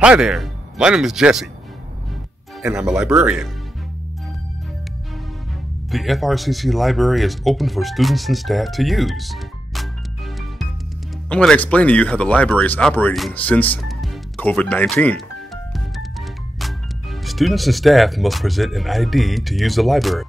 Hi there, my name is Jesse, and I'm a librarian. The FRCC library is open for students and staff to use. I'm going to explain to you how the library is operating since COVID 19. Students and staff must present an ID to use the library.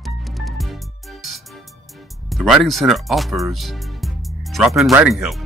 The Writing Center offers drop in writing help.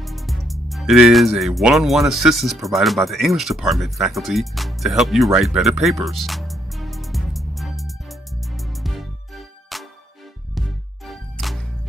It is a one on one assistance provided by the English department faculty to help you write better papers.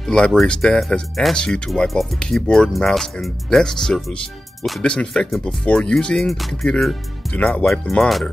The library staff has asked you to wipe off the keyboard, mouse, and desk surface with a disinfectant before using the computer. Do not wipe the monitor.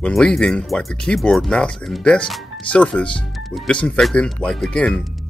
When leaving, wipe the keyboard, mouse, and desk surface with disinfectant. Wipe again.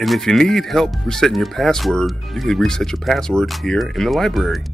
And if you need help resetting your password, you can reset your password here in the library.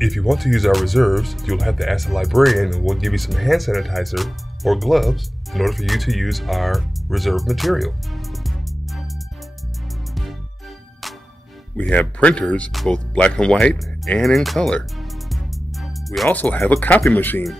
If you want to use our reserves, you'll have to ask the librarian and we'll give you some hand sanitizer or gloves in order for you to use our reserve material. We have printers, both black and white and in color. We also have a copy machine.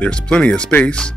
There's plenty of space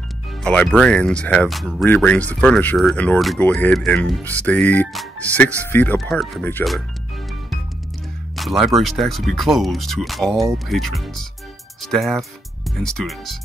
our librarians have rearranged the furniture in order to go ahead and stay six feet apart from each other. The library stacks will be closed to all patrons, staff, and students.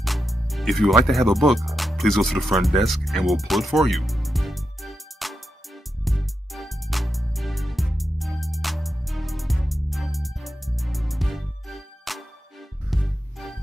If you would like to have a book, please go to the front desk and we'll pull it for you.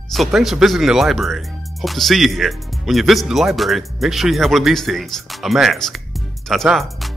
So thanks for visiting the library. Hope to see you here. When you visit the library, make sure you have one of these things a mask. Ta ta.